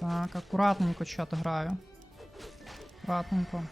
Так, акуратненько чат граю. Акуратненько.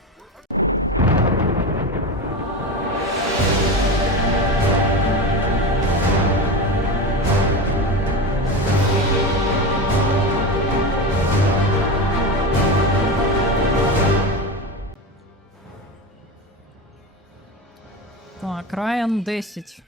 Так, Райан 10.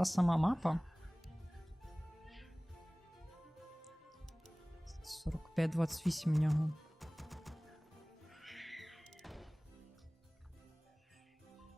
Та сама мапа. 45-28 в нього.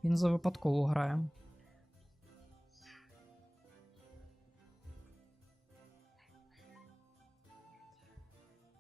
Він за випадково грає.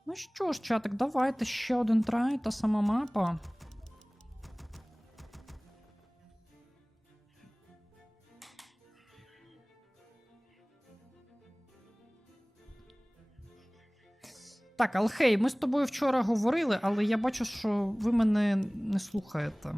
Ну що ж, чатик, давайте ще один трай, та сама мапа. Так, Алхей, ми з тобою вчора говорили, але я бачу, що ви мене не слухаєте.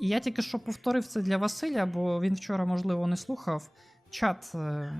І я тільки що повторив це для Василя, бо він вчора, можливо, не слухав. Чат. е,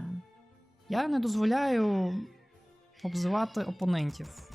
Я не дозволяю обзивати опонентів.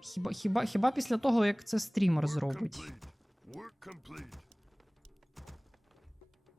Хіба, хіба, хіба після того, як це стрімер зробить?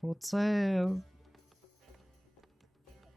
Оце.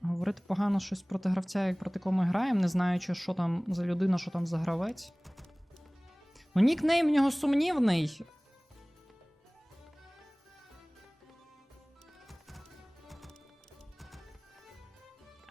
Говорити погано щось проти гравця, як проти кого ми граємо, не знаючи, що там за людина, що там за гравець. Ну, нікнейм в нього сумнівний.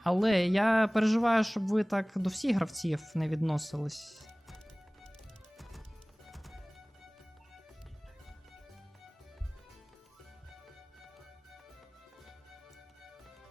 Але я переживаю, щоб ви так до всіх гравців не відносились.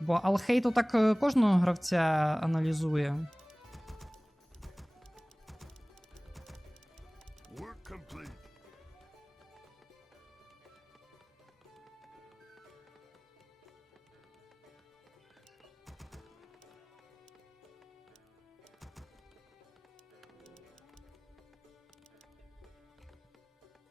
Бо Алхейту так е, кожного гравця аналізує.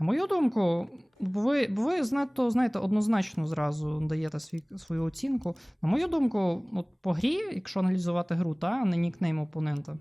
На мою думку, ви, бо знато, знаєте, однозначно зразу даєте свій, свою оцінку. На мою думку, от по грі, якщо аналізувати гру, та, а не нікнейм опонента.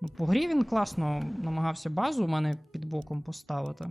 Ну, по грі він класно намагався базу у мене під боком поставити.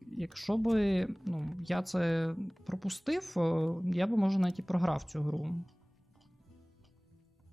Якщо би ну, я це пропустив, е, я би, може, навіть і програв цю гру.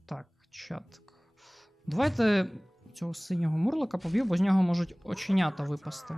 Так, чатик. Давайте цього синього мурлика поб'ю, бо з нього можуть оченята випасти.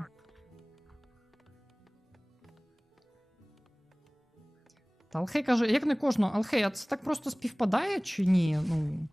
Та Алхей каже, як не кожного. Алхей, а це так просто співпадає чи ні? Ну.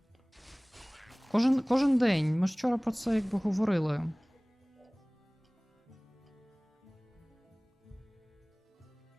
Кожен, кожен день. Ми ж вчора про це якби говорили.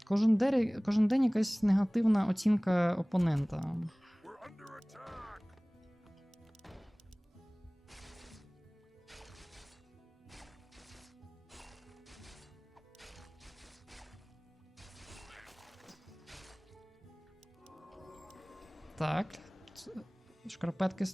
Кожен день, кожен день якась негативна оцінка опонента. Так. Шкарпетки.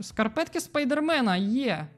Скарпетки Спайдермена є.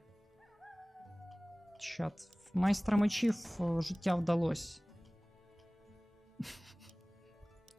Чат. Майстра мечів о, життя вдалось.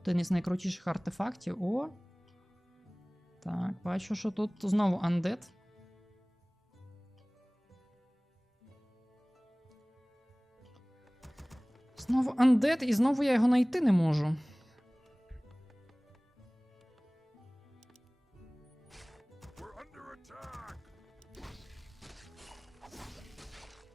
Один із найкрутіших артефактів. О. Так, бачу, що тут знову андет. Знову андет, і знову я його знайти не можу.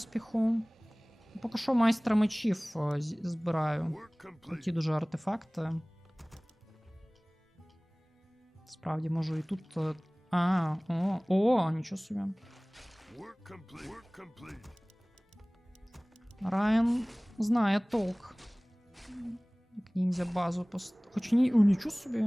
Рукавиці поспіху. Поки що майстра мечів о, з- збираю. Work Круті complete. дуже артефакти. Справді можу і тут. е, А, о, о, нічого собі. Work complete. Work complete. Райан знає толк. Як ніндзя базу пост. Хоч ні. О, нічого собі.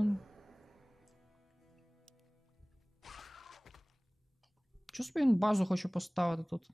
Чого собі він базу хоче поставити тут?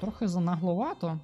Трохи занагловато.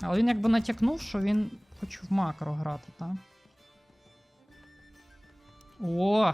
Але він якби натякнув, що він хоче в макро грати, так? О!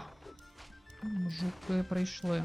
Жуки прийшли.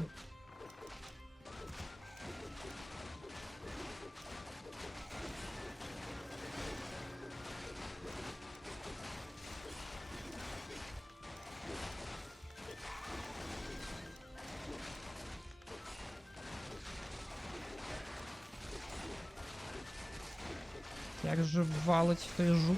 Як же валить той жук.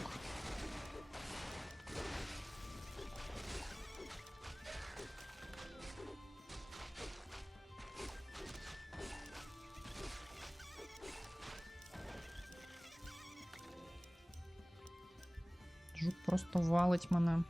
Жук просто валить мене.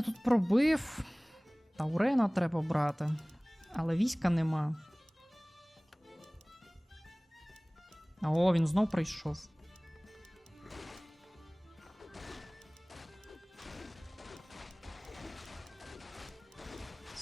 Ну тут пробив. Таурена треба брати. Але війська нема. О, він знов прийшов.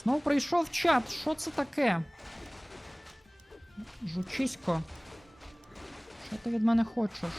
Знов прийшов чат. Що це таке? Жучисько. Що ти від мене хочеш?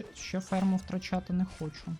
Ще, ще ферму втрачати не хочу.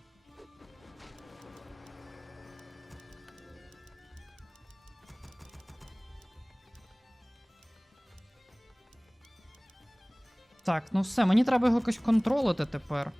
Так, ну все, мені треба його якось контролити тепер.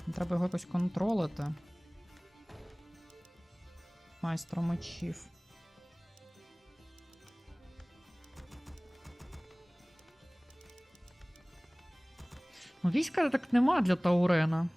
Мені треба його якось контролити. Майстро мечів. Війська так нема для Таурена.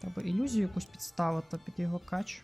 Треба ілюзію якусь підставити під його кач.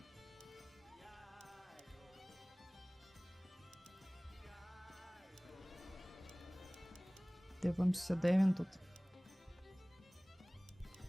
Дивимося, де він тут.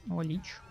О, ліч.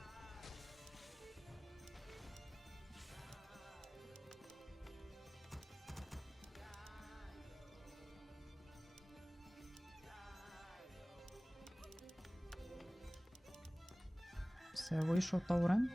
Вийшов Таурен.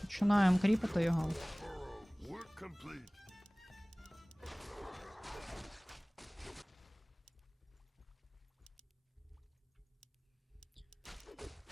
Починаємо кріпити його.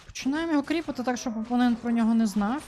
Починаємо його кріпити так, щоб опонент про нього не знав.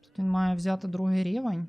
Тут він має взяти другий рівень.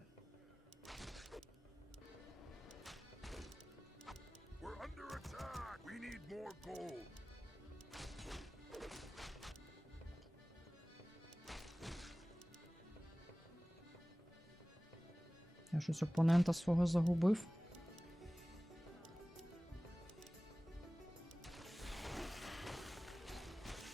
Я щось опонента свого загубив.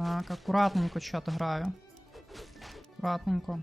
Так, акуратненько чат граю. Акуратненько.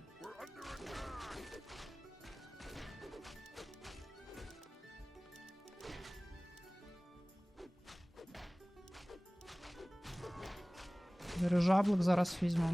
Дирижаблик зараз візьму.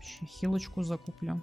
Ще хілочку закуплю.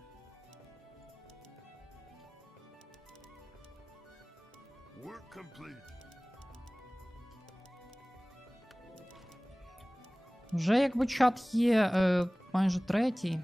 Вже якби чат є е, майже третій.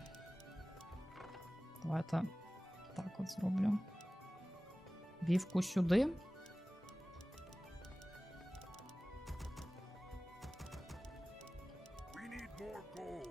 Давайте так от зроблю. Вівку сюди. We need more gold.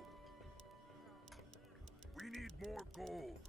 We need more gold.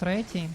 Третій.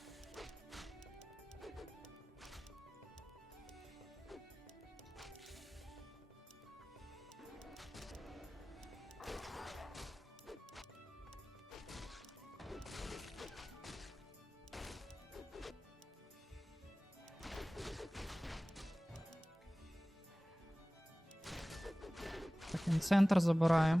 Він центр забирає.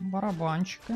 Барабанчики.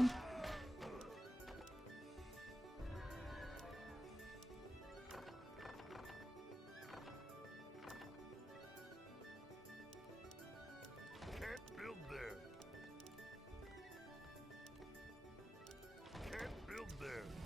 There.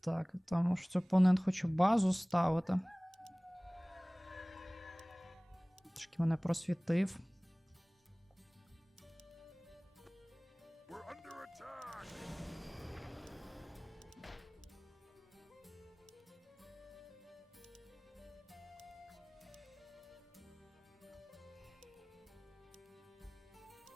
Так, тому що опонент хоче базу ставити. Трошки мене просвітив.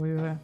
Ой-ой.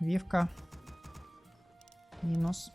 Вівка. Мінус.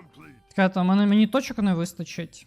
Work complete. Чекайте, а мене мені точок не вистачить.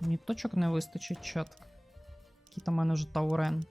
Мені точок не вистачить, чат. Який там в мене вже таурен.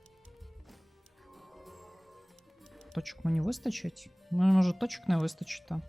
Точок мені вистачить? Мене може точок не вистачить, та.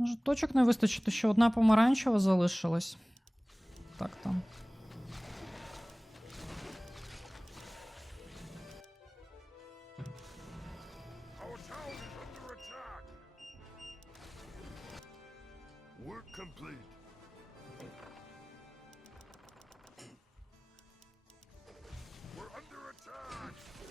Може точок не вистачить, ще одна помаранчева залишилась.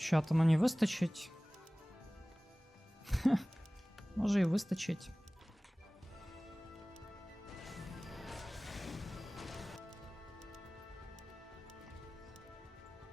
Чата мені вистачить. Хе, Може і вистачить.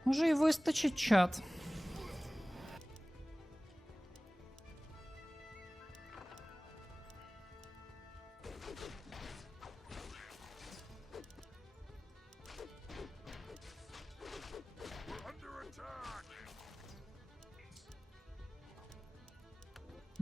Може і вистачить чат.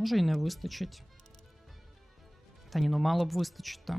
Може і не вистачить. Та ні, ну мало б вистачити.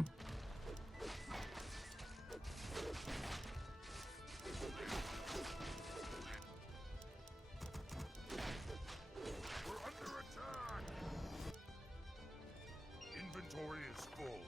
Full.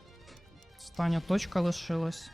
Остання точка лишилась.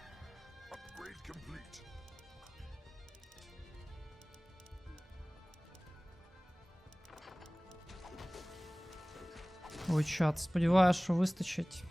Чат, Сподіваюсь, що вистачить.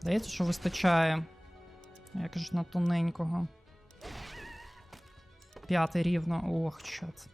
Здається, що вистачає. Як ж на тоненького. П'ятий рівно. Ох, чат.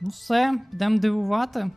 Ну все, йдемо дивувати.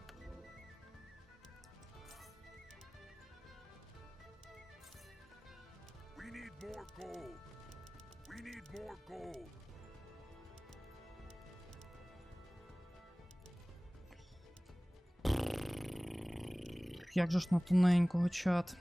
Як же ж на тоненького чат.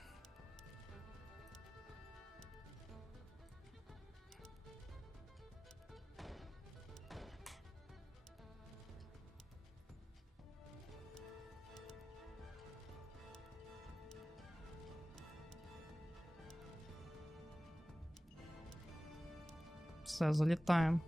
Все, залітаємо.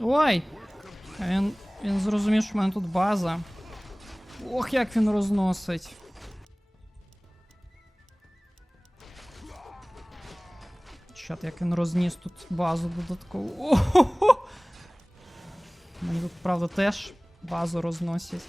Ой! Він, він зрозумів, що в мене тут база. Ох, як він розносить. Чат, як він розніс тут базу додатково. Ого! Мені тут, правда, теж базу розносять.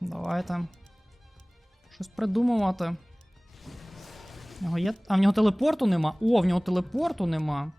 Давайте. Щось придумувати. А в нього телепорту нема. О, в нього телепорту нема.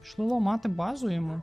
Пішли ламати базу йому.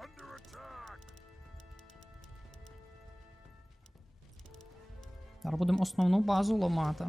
Зараз будемо основну базу ламати.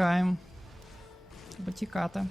Тікаємо. Треба тікати.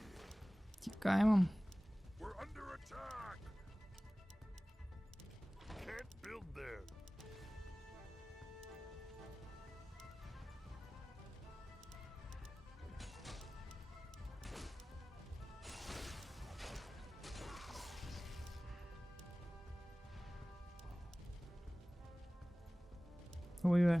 Ой-ой.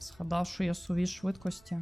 Згадав, що я суві швидкості.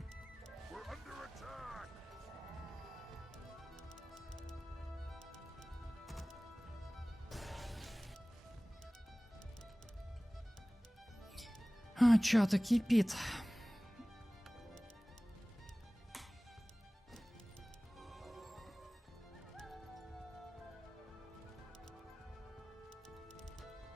А, чо, такий піт.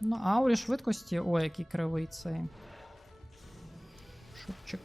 На аурі швидкості. Ой, який кривий цей. Шупчик.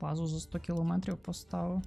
Базу за 100 кілометрів поставив.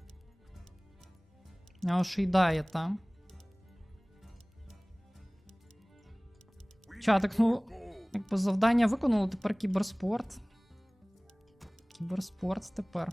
А й дає там. Чатик, ну, якби завдання виконало, тепер кіберспорт. Кіберспорт тепер.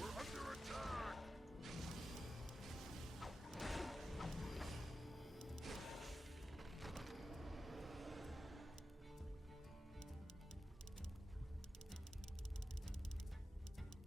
We're under attack.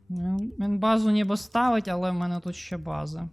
Він, він базу ніби ставить, але в мене тут ще база.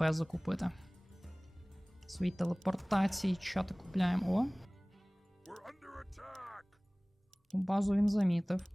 Треба ТП закупити. Свої телепортації, чати купляємо. О, ту базу він замітив.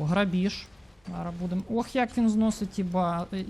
О, грабіж. Зараз будемо. Ох, як він зносить ті ба. е,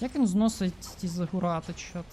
Як він зносить ті загурати, чот.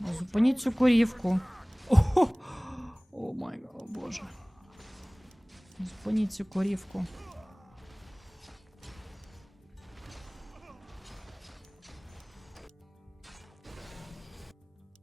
О, Зупиніть цю корівку. Зупиніть цю корівку.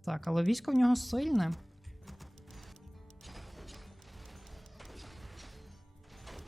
Так, але військо в нього сильне.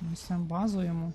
Несем базу йому.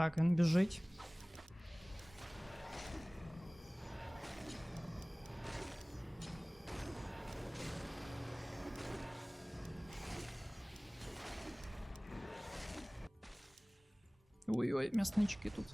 Так, він біжить. Ой-ой, м'яснички тут.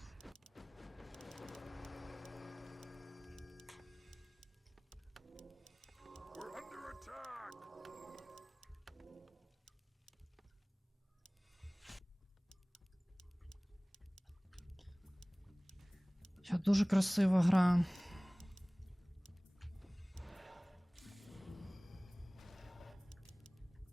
Дуже красива гра.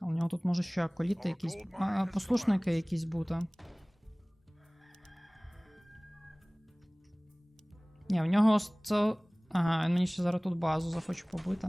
А у нього тут може ще аколіти якісь. А, послушники якісь бути. Ні, в нього це. Ага, він мені ще зараз тут базу захоче побити.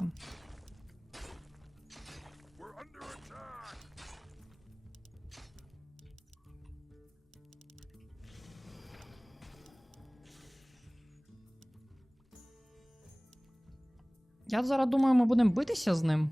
Я зараз думаю, ми будемо битися з ним.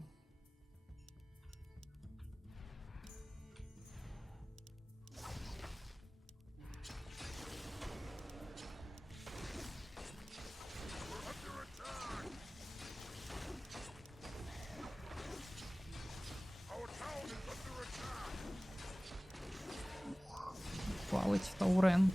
Палить Таурен.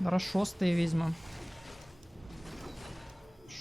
Зараз шостий візьме.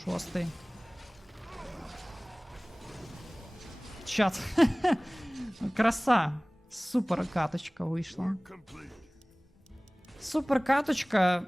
Шостий. Чат. Краса. Супер каточка вийшла. Супер каточка.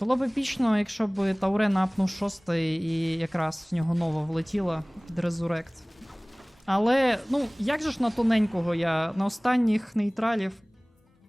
Було б епічно, якщо б Таурен апнув шостий і якраз в нього нова влетіла під Resurrect. Але, ну, як же ж на тоненького я на останніх нейтралів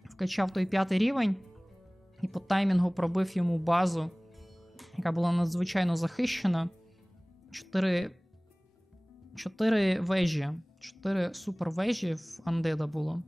вкачав той п'ятий рівень і по таймінгу пробив йому базу, яка була надзвичайно захищена. Чотири. Чотири вежі. Чотири супер вежі в Андеда було.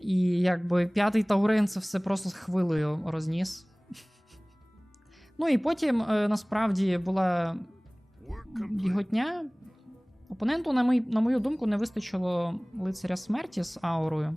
І якби п'ятий Таурен це все просто з хвилею розніс. Ну і потім е, насправді була біготня. Опоненту, на, мій, на мою думку, не вистачило лицаря смерті з аурою.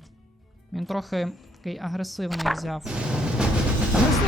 Він трохи такий агресивний взяв.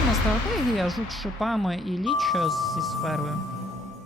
Непогана стратегія, жук з шипами і ліч зі сферою.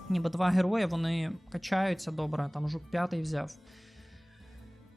Ніби два герої, вони качаються добре, там жук п'ятий взяв.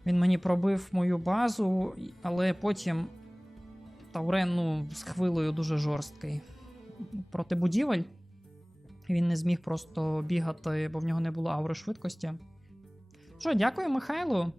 Він мені пробив мою базу, але потім Таурен ну, з хвилею дуже жорсткий. Проти будівель. Він не зміг просто бігати, бо в нього не було аури швидкості. Що, дякую, Михайлу.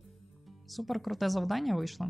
Супер круте завдання вийшло.